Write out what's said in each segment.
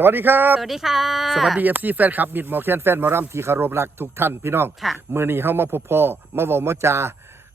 สวัสดีครับสวัสดีค่ะ สวัสดีเอฟซีแฟนคลับมิดหมอแคนแฟนหมอรำที่เคารพรักทุกท่านพี่น้องค่ะมือนี้เฮามาพบพ่อมาเว้ามาจา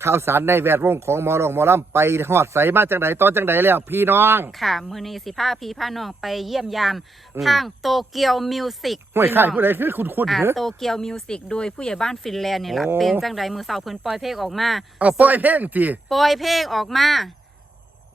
ข่าวสารในแวดวงของหมอรองหมอรำไปฮอดใสมาจังไดตอนจังไดแล้วพี่น้อง ค่ะมือนี้สิพาพี่พาน้องไปเยี่ยมยามอืมทางโตเกียวมิวสิกห้วยไข่ผู้ใดคือคุณคุณอ่าเนอะโตเกียวมิวสิกโดยผู้ใหญ่บ้านฟินแลนด์นี่แหละโอ้เป็นจังไดมือเสาเพิ่นปล่อยเพลงออกมาเอาปล่อยเพลงทีปล่อยเพลงออกมา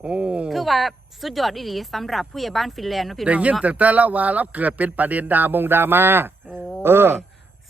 โอ้คือว่าสุดยอดดีๆสำหรับผู้ใหญ่บ้านฟินแลนด์เนาะพี่น้ได้องยินเนาะตั้งแต่ละว่าแล้วเกิดเป็นประเด็นดามงดรามา โอ้เออ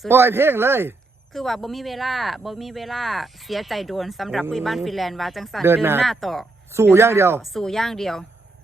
สุด ปล่อยเพลงเลย คือว่าบ่มีเวลาบ่มีเวลาเสียใจโดนสำหรับโอ้ผู้ใหญ่บ้านฟินแลนด์ว่าจังสันเดินหน้าหน้าต่อสู้อย่างเดียว สู่อย่างเดียว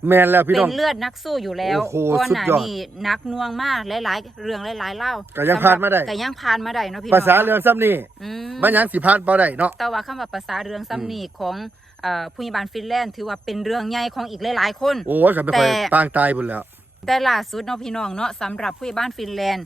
แมนแล้วพี่เป็น้อง นเลือดนักสู้อยู่แล้วโอ้โหก่อนสุดหน้ายอดนี้นักหน่วงมากหลายๆ เรื่องหลายๆเล่าก็ยังผ่านมาได้ ก็ยังผ่านมาได้เนาะพี่น้องภาษาเรือนซ้ำนี่อืม มันยังสิพานเปล่าได้เนาะ แต่ว่าคำว่าภาษาเรื่องซ้ำนี่ของเอ่อผู้ใหญ่บ้านฟินแลนด์ถือว่าเป็นเรื่องใหญ่ของอีกหลายๆคน โอ้ยก็ไม่ค่อยแต่ ปางตายบุญแล้ว แต่ล่าสุดเนาะพี่น้องเนาะสำหรับผู้ใหญ่บ้านฟินแลนด์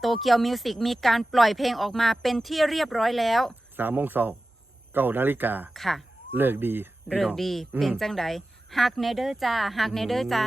โตเกียวมิวสิกมีการปล่อยเพลงออกมาเป็นที่เรียบร้อยแล้วสามโมงเช้าเก้านาฬิกาค่ะ เลิกดีเรื่องดีอืม เป็นจังใด ฮักเนเดอร์จ้าฮักเนเดอร์จ้า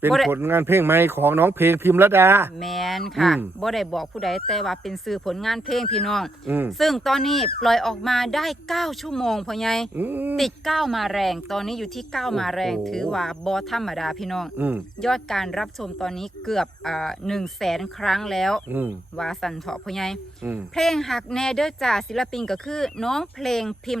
เป็นบ่ได้ ผลงานเพลงใหม่ของน้องเพลงพิมพ์ระดา แมนค่ะอืม บ่ได้บอกผู้ใดแต่ว่าเป็นสื่อผลงานเพลงพี่น้อง อืมซึ่งตอนนี้ปล่อยออกมาได้ 9 ชั่วโมงพอไงอืม ติด 9 มาแรง ตอนนี้อยู่ที่ 9 มาแรง โอ้โห ถือว่าบอธรรมดาพี่น้อง อืมยอดการรับชมตอนนี้เกือบอ่าหนึ่งแสนครั้งแล้ว อืมว่าสันเถาะพอไงอืม เพลงหักแนเดอร์จ่าศิลปินก็คือ น้องเพลงพิม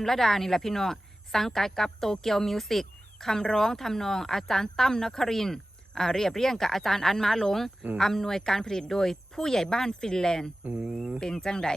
พ์ระดานี่แหละพี่น้อง สังกัดกับโตเกียวมิวสิก คำร้องทำนองอาจารย์ตั้มนครินทร์อ่าเรียบเรียงกับอาจารย์อันมาหลงอืมอำนวยการผลิตโดยผู้ใหญ่บ้านฟินแลนด์อืมเป็นจังใด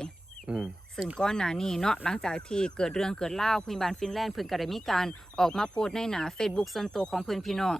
อืมซึ่งก้อนหนานี้เนาะหลังจากที่เกิดเรื่องเกิดเล่าวผู้ใหญ่บ้านฟินแลนด์เพิ่นก็ได้มีการออกมาโพสต์ในหนาเฟซบุ๊กส่วนตัวของเพิ่นพี่น้อง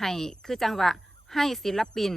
ให้คือจังหวะให้ศิลปิน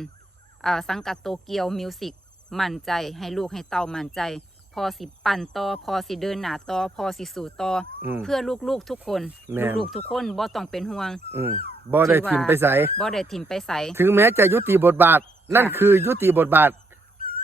อ่าสังกัดโตเกียวมิวสิกมั่นใจ ให้ลูกให้เต้ามั่นใจพ อสิปั่นต่อ พอสิเดินหน้าต่อ พอสิสู่ต่ออมเพื่อลูกๆทุกคน แม่น ลูกๆทุกคนบ่ต้องเป็นห่วง อืมบ่ได้ทิมไปใส่บ่ได้ถิ่มไปใส ถึงแม้จะยุติบทบาท นั่นค่ะ คือยุติบทบาท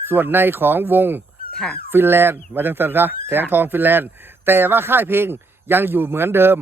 ส่วนในของวงค่ะ ฟินแลนด์มาจังสันซะแสงทองฟินแลนด์ แต่ว่าค่ายเพลงยังอยู่เหมือนเดิม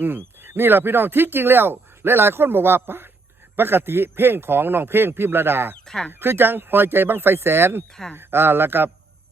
อืมนี่แหละพี่น้องที่จริงแล้ว หลายๆคนบอกว่าป๊าดปกติเพลงของน้องเพลงพิมพ์ระดา ค่ะ คือจังหอยใจบังไฟแสน ค่ะ อ่าแล้วก็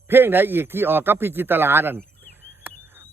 เพลงไหนอีกที่ออกกับพี่จิตรลานั่น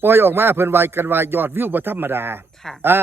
ปล่อยออกมาเพิ่นไวากันว่ายอดวิวบ่ธรรมดาค่ะ อ่า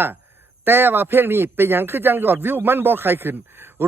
แต่ว่าเพลงนี้เป็นอย่างคือจังยอดวิวมันบ่ใครขึ้น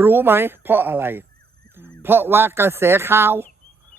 รู้ไหม เพราะอะไร เพราะว่ากระแสข่าว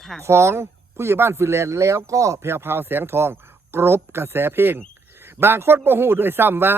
ค่ะของผู้ใหญ่บ้านฟินแลนด์แล้วก็แพรวพราวแสงทองกรบกระแสเพลง บางคนบ่ฮู้ด้วยซ้ำว่า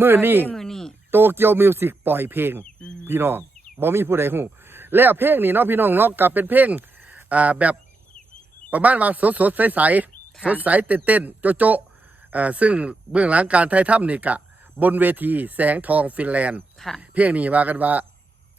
มื้อนี้ปล่ยเพลงมือนี้โตเกียวมิวสิกปล่อยเพลงอืมพี่น้องบ่มีผู้ใดฮู้แล้วเพลงนี้เนาะพี่น้องเนาะก็เป็นเพลงอ่าแบบ ประมาณว่าสดสดๆใสๆสค่ะดใสเต้นเต้นๆโจโจะอ่าซึ่งเบื้องหลังการไทยถ้ำนี่กะ บนเวทีแสงทองฟินแลนด์ค่ะเพลงนี้ว่ากันว่า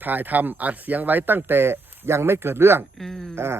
ถ่ายทำอัดเสียงไว้ตั้งแต่ยังไม่เกิดเรื่องอืมอ่า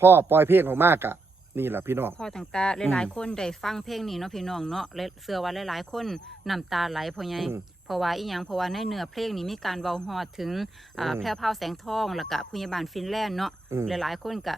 พ่อปล่อยเพลงออกมากะนี่แหละพี่น้องพ่อต่างๆหลายๆคนได้ฟังเพลงนี้เนาะพี่น้องเนาะและเสื้อว่าหลายๆคนน้ำตาไหลเพราะไงอืมเพราะว่าอีหยังเพราะว่าในเนื้อเพลงนี้มีการเว้าฮอดถึงอ่าอืมแพร่วพราวแสงทองแล้วก็ผู้ใหญ่บ้านฟินแลนด์เนาะอืมหลายๆคนก็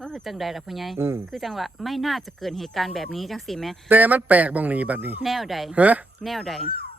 เออจังใดล่ะพ่อใหญ่อืม คือจังว่าไม่น่าจะเกิดเหตุการณ์แบบนี้จังสิแม่แต่มันแปลกบางนี้บัดนี้แนวใด เฮ้ยแนวใด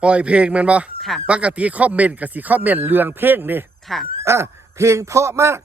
ปล่อยเพลงแมันบ่ค่ะ ปกติคอมเมนต์กับสิคอมเมนต์เรื่องเพลงเด้ค่ะ อะเพลงเพราะมาก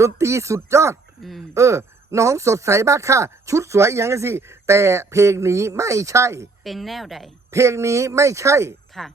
ดนตรีสุดยอด อืมเออ น้องสดใสมากค่ะ ชุดสวยอย่างนั้นสิแต่เพลงนี้ไม่ใช่ เป็นแนวใดเพลงนี้ไม่ใช่ค่ะ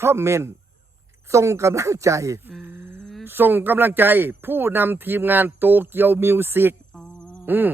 คอมเมนต์ส่งกำลังใจ อืม ส่งกำลังใจผู้นำทีมงานโตเกียวมิวสิกอ๋อออืม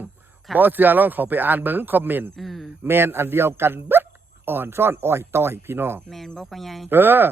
ค่ะบอเสือลองเขาไปอ่านเบิ้งคอมเมนต์อืมแมนอันเดียวกันเบิดอ่อนซ่อนอ้อยต้อยพี่น้องแม่นบ่พ่อใหญ่เออ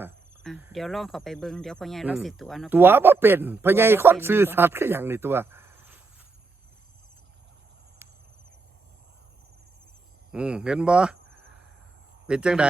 อะเดี๋ยวลองเข้าไปเบิ่งเดี๋ยวพ่อใหญ่อืมเราสิตัวเนาะตัวบ่เป็นพญายตัวบ่เป็นคนซื่อสัตย์ก็อย่างในตัว อืมเห็นบ่เป็นจังได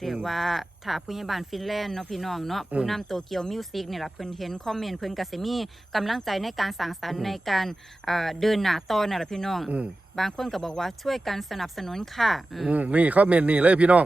เรียกว่าถ้าผู้ใหญ่บ้านฟินแลนด์เนาะพี่น้องเนาะผู้นำโตเกียวมิวสิกเนี่ยล่ะเพิ่นเห็นคอมเมนต์เพิ่นก็สิมีกำลังใจในการสร้างสรรค์ในการอ่าเดินหน้าต่อน่ะล่ะพี่น้องอืมบางคนก็บอกว่าช่วยกันสนับสนุนค่ะอืมอืมนี่คอมเมนต์นี่เลยพี่น้อง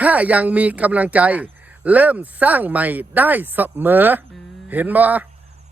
ถ้ายังมีกำลังใจเริ่มสร้างใหม่ได้เสมออืมเห็นบ่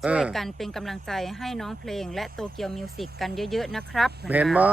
เอช่วยอกันเป็นกำลังใจให้น้องเพลงและโตเกียวมิวสิกกันเยอะๆนะครับ เห็นบ่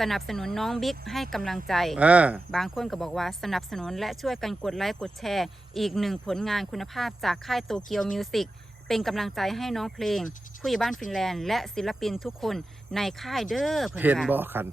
สนับสนุนน้องบิ๊กให้กำลังใจ เออ บางคนก็บอกว่าสนับสนุนและช่วยกันกดไลค์กดแชร์ อีกหนึ่งผลงานคุณภาพจากค่ายโตเกียวมิวสิกเป็นกำลังใจให้น้องเพลง ผู้ใหญ่บ้านฟินแลนด์และศิลปินทุกคนในค่ายเด้อเพิ่นเห็นว่าบ่คัน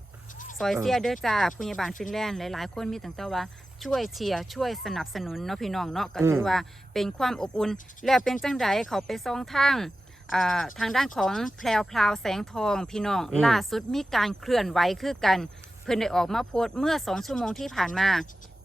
ซอยเสียเด้อจ้าผู้ใหญ่บ้านฟินแลนด์หลายๆ คนมีตั้งแต่ว่าช่วยเชียร์ช่วยสนับสนุนเนาะพี่น้องเนาะก็ถือว่าเป็นความอบอุ่นแล้วเป็นจังไดเขาไปซ่องทางอ่า ทางด้านของแพรวพราวแสงทองพี่น้อง อืม ล่าสุดมีการเคลื่อนไหวคือกัน เพิ่นได้ออกมาโพสต์เมื่อสองชั่วโมงที่ผ่านมา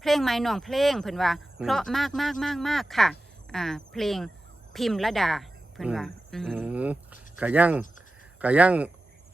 เพลงไม้น้องเพลงเพิ่นว่า เพราะมากมากมากมากค่ะอ่าเพลงพิมพ์ระดาเพิ่นว่าอืมอืมก็ยังก็ยัง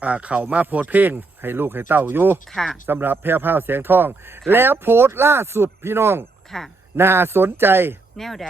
อ่าเข้ามาโพสต์เพลงให้ลูกให้เต้าอยู่ค่ะสำหรับแพร่พราวแสงทอง แล้วโพสต์ล่าสุดพี่น้อง ค่ะ น่าสนใจ แนวใด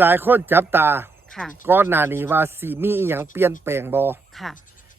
หลาย ๆ คนจับตา ค่ะ ก้อนหนานี้ว่าสีมีอหย่างเปลี่ยนแปลงบอค่ะ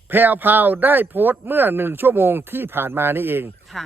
แพรวพราวได้โพสต์เมื่อหนึ่งชั่วโมงที่ผ่านมานี่เอง ค่ะ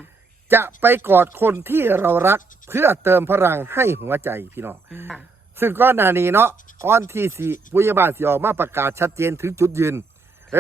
จะไปกอดคนที่เรารักเพื่อเติมพลังให้หัวใจพี่น้องอืมค่ะ ซึ่งก้อนหนานี้เนาะก้อนที่สีผู้ใหญ่บ้านสีออกมาประกาศชัดเจนถึงจุดยืน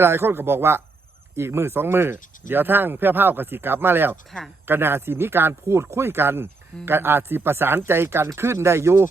หลายๆคนก็บอกว่าอีกมือสองมือ เดี๋ยวทั้งเพื่อพราวกับสีกลับมาแล้ว ค่ะก็นาสีมีการพูดคุยกัน อืม ก็อาจสีประสานใจกันขึ้นได้อยู่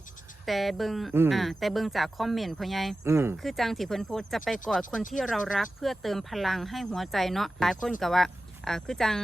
แต่เบิงอืม อ่าแต่เบิงจากคอมเมนต์พ่อใหญ่อืม คือจังที่เพิ่นโพสต์จะไปกอดคนที่เรารักเพื่อเติมพลังให้หัวใจเนาะหลายคนก็ว่าอ่าคือจัง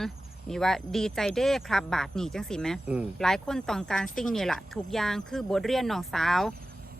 นี่ว่าดีใจเด้ครับบาทนี่จังสิแหม อืม หลายคนต้องการสิ่งนี่แหละทุกอย่างคือบทเรียนน้องสาว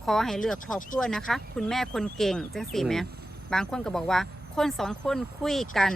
ขอให้เลือกครอบครัวนะคะ คุณแม่คนเก่งจังสิแหมบางคนก็บอกว่า คนสองคนคุยกัน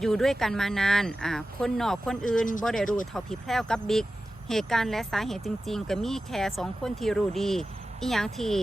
อยู่ด้วยกันมานานอ่าคนนอกคนอื่นบ่ได้รู้เท่าพี่แพรวกับบิ๊ก เหตุการณ์และสาเหตุจริง ๆ ก็มีแค่สองคนที่รู้ดี อีหยังที่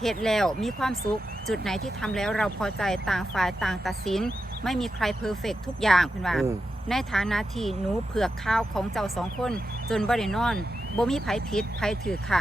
เหตุแล้วมีความสุข จุดไหนที่ทำแล้วเราพอใจต่างฝ่ายต่างตัดสิน ไม่มีใครเพอร์เฟกทุกอย่างคุณว่าอืมในฐานะที่หนูเผือกข้าวของเจ้าสองคน จนบ่ได้นอนบ่มีไผผิดไผถือค่ะ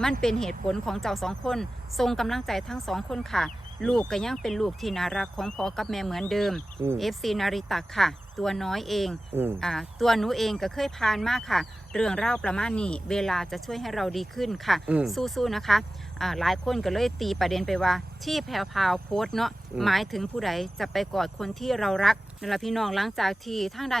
มันเป็นเหตุผลของเจ้าสองคนทรงกำลังใจทั้งสองคนค่ะ ลูกก็ยังเป็นลูกที่น่ารักของพ่อกับแม่เหมือนเดิมอืม FC นาริตะค่ะ ตัวน้อยเองอืม อ่าตัวหนูเองก็เคยผ่านมากค่ะ เรื่องเล่าวประมาณนี้ เวลาจะช่วยให้เราดีขึ้นค่ะ อืมสู้ๆนะคะอ่าหลายคนก็เลยตีประเด็นไปว่า ที่แพรวพราวโพสต์เนาะอืม หมายถึงผู้ใดจะไปกอดคนที่เรารักนั่นแหละพี่น้องหลังจากที่ทางด้า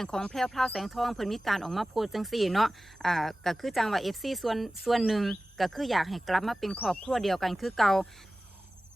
นของแพรวพราวแสงทองเพิ่นมีการออกมาโพสต์จังสี่เนาะ อ่าก็คือจังว่า FC ส่วนส่วนหนึ่งก็คืออยากให้กลับมาเป็นครอบครัวเดียวกันคือเก่า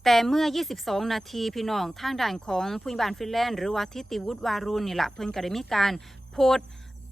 แต่เมื่อ 22 นาที พี่น้องทางด่านของผู้ใหญ่บ้านฟินแลนด์หรือว่าทิติวุฒิวารุณนี่แหละเพิ่นก็ได้มีการโพสต์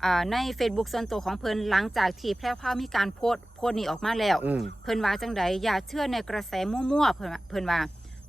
อ่าใน Facebook ส่วนตัวของเพิ่นหลังจากที่แพร่ภาพมีการโพสต์โพสต์นี้ออกมาแล้ว อืม เพิ่นว่าจังใดอย่าเชื่อในกระแสมั่วๆเพิ่นว่าเพิ่นว่า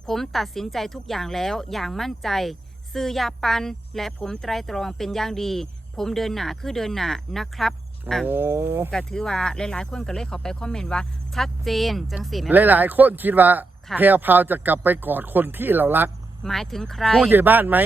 ผมตัดสินใจทุกอย่างแล้วอย่างมั่นใจ ซื้อยาปัน และผมไตรตรองเป็นอย่างดี ผมเดินหนาคือเดินหนานะครับโอ้อะก็ถือว่าหลายๆคนก็เลยเข้าไปคอมเมนต์ว่าชัดเจนจังสิแม่หลายๆคนคิดว่า ค่ะ แพรวพราวจะกลับไปกอดคนที่เรารัก หมายถึงใครผู้ใหญ่บ้านไหม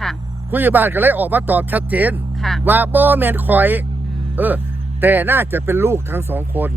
ค่ะ ผู้ใหญ่บ้านก็เลยออกมาตอบชัดเจน ค่ะว่าบ่แมนคอยมเออ แต่น่าจะเป็นลูกทั้งสองคน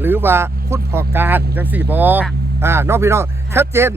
หรือว่าคุณพอการจังสี่บอค่ะอ่าน้องพี่น้องค่ะชัดเจน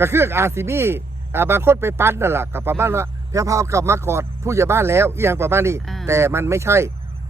ก็คืออาซิมีอ่าบางคนไปปั้นนั่นแหละกับประมาณว่าแพรวพราวกลับมากอดผู้ใหญ่บ้านแล้วอีหยังประมาณนี้ อ่า แต่มันไม่ใช่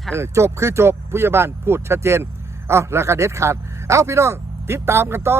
ค่ะ เออจบคือจบผู้ใหญ่บ้านพูดชัดเจน เอาแล้วก็เด็ดขาด เอาพี่น้อง ติดตามกันต่อ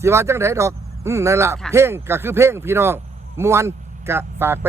สิว่าจังไดดอก อืมนั่นละค่ะ เพลงก็คือเพลงพี่น้องมวนก็ฝากไป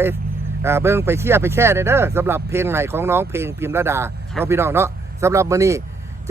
อ่าเบิ่งไปเชียร์ไปแช่เด้อสำหรับเพลงใหม่ของน้องเพลงพิมพ์ระดาน้องพี่น้องเนาะสำหรับมื้อนี้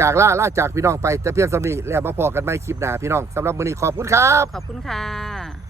จากล่าล่าจากพี่น้องไปแต่เพียงสำนี้แล้วมาพอกันไม่คลิปหน้าพี่น้องสำหรับมื้อนี้ขอบคุณครับ ขอบคุณค่ะ